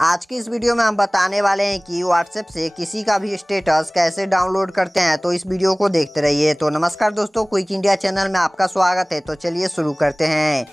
आज की इस वीडियो में हम बताने वाले हैं कि व्हाट्सएप से किसी का भी स्टेटस कैसे डाउनलोड करते हैं तो इस वीडियो को देखते रहिए। तो नमस्कार दोस्तों क्विक इंडिया चैनल में आपका स्वागत है तो चलिए शुरू करते हैं।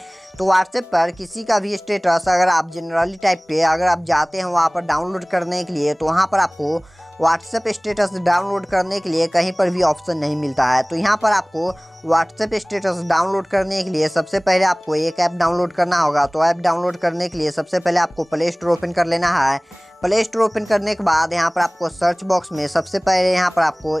तो व्हाट्सएप पर किसी का भी स्टेटस अगर आप जनरली टाइप पे अगर आप जाते हैं वहाँ पर डाउनलोड करने के लिए तो वहाँ पर आपको व्हाट्सएप स्टेटस डाउनलोड करने के लिए कहीं पर भी ऑप्शन नहीं मिलता है। तो यहाँ पर आपको व्हाट्सएप स्टेटस डाउनलोड करने के लिए सबसे पहले आपको एक ऐप डाउनलोड करना होगा। तो ऐप डाउनलोड करने के लिए सबसे पहले आपको प्ले स्टोर ओपन कर लेना है। प्ले स्टोर ओपन करने के बाद यहाँ पर आपको सर्च बॉक्स में सबसे पहले यहाँ पर आपको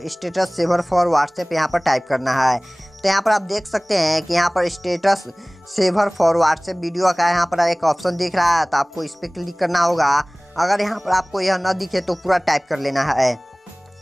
स्टेटस सेवर फॉर व्हाट्सएप यहाँ पर टाइप करना है। तो यहाँ पर आप देख सकते हैं कि यहाँ पर status saver for WhatsApp video का यहाँ पर एक ऑप्शन दिख रहा है। तो आपको इस पर क्लिक करना होगा। अगर यहाँ पर आपको यह न दिखे तो पूरा टाइप कर लेना है।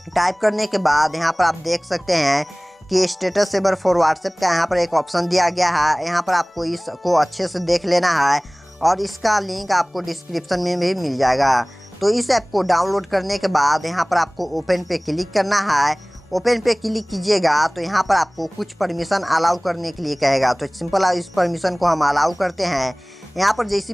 टाइप करने के बाद यहाँ पर आप देख सकते हैं कि स्टेटस सेवर फॉर व्हाट्सएप का यहाँ पर एक ऑप्शन दिया गया है। यहाँ पर आपको इसको अच्छे से देख लेना है और इसका लिंक आपको डिस्क्रिप्शन में भी मिल जाएगा। तो इस ऐप को डाउनलोड करने के बाद यहाँ पर आपको ओपन पे क्लिक करना है। ओपन पे क्लिक कीजिएगा तो यहाँ पर आपको कुछ परमिशन अलाउ करने के लिए कहेगा। तो सिंपल इस परमिशन को हम अलाउ करते हैं। यहाँ पर जैसी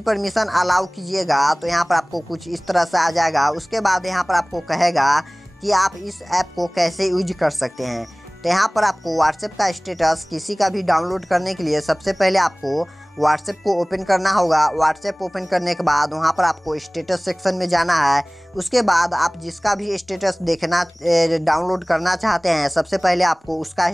परमिशन अलाउ कीजिएगा तो यहाँ पर आपको कुछ इस तरह से आ जाएगा। उसके बाद यहाँ पर आपको कहेगा कि आप इस ऐप को कैसे यूज़ कर सकते हैं। तो यहाँ पर आपको व्हाट्सएप का स्टेटस किसी का भी डाउनलोड करने के लिए सबसे पहले आपको व्हाट्सएप को ओपन करना होगा। व्हाट्सएप ओपन करने के बाद वहाँ पर आपको स्टेटस सेक्शन में जाना है। उसके बाद आप जिसका भी स्टेटस देखना डाउनलोड करना चाहते हैं, सबसे पहले आपको उसका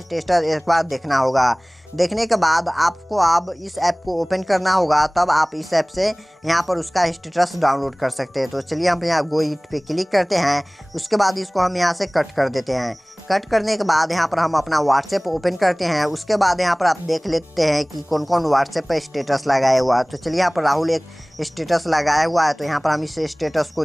स्टेटस एक बार देखना होगा। देखने के बाद आपको अब इस ऐप को ओपन करना होगा, तब आप इस ऐप से यहाँ पर उसका स्टेटस डाउनलोड कर सकते हैं। तो चलिए हम यहाँ गो इट क्लिक करते हैं। उसके बाद इसको हम यहाँ से कट कर देते हैं। कट करने के बाद यहाँ पर हम अपना व्हाट्सएप ओपन करते हैं। उसके बाद यहाँ पर आप देख लेते हैं कि कौन कौन व्हाट्सएप पर स्टेटस लगाया हुआ है। तो चलिए यहाँ पर राहुल एक स्टेटस लगाया हुआ है तो यहाँ पर हम इस स्टेटस को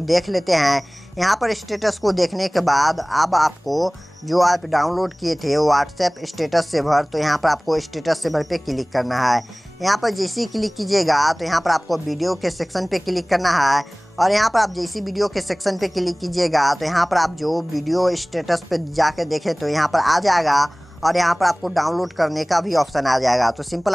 देख लेते हैं। यहाँ पर स्टेटस को देखने के बाद अब आपको जो आप डाउनलोड किए थे व्हाट्सएप स्टेटस सेवर तो यहाँ पर आपको स्टेटस सेवर पे क्लिक करना है। यहाँ पर जैसे ही क्लिक कीजिएगा तो यहाँ पर आपको वीडियो के सेक्शन पे क्लिक करना है। और यहाँ पर आप जैसी वीडियो के सेक्शन पे क्लिक कीजिएगा तो यहाँ पर आप जो वीडियो स्टेटस पे जाके देखें तो यहाँ पर आ जाएगा और यहाँ पर आपको डाउनलोड करने का भी ऑप्शन आ जाएगा। तो सिंपल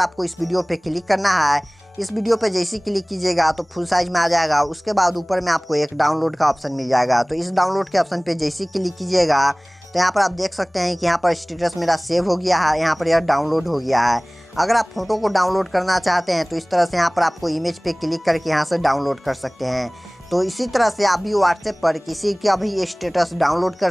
आपको इस वीडियो पे क्लिक करना है। इस वीडियो पे जैसे क्लिक कीजिएगा तो फुल साइज़ में आ जाएगा। उसके बाद ऊपर में आपको एक डाउनलोड का ऑप्शन मिल जाएगा। तो इस डाउनलोड के ऑप्शन पे जैसे क्लिक कीजिएगा तो यहाँ पर आप देख सकते हैं कि यहाँ पर स्टेटस मेरा सेव हो गया है। यहाँ पर यह डाउनलोड हो गया है। अगर आप फ़ोटो को डाउनलोड करना चाहते हैं तो इस तरह से यहाँ पर आपको इमेज पे क्लिक करके यहाँ से डाउनलोड कर सकते हैं। तो इसी तरह से आप भी व्हाट्सएप पर किसी का भी स्टेटस डाउनलोड कर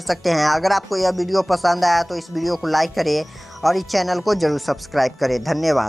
सकते हैं। अगर आपको यह वीडियो पसंद आया तो इस वीडियो को लाइक करें और इस चैनल को ज़रूर सब्सक्राइब करें। धन्यवाद।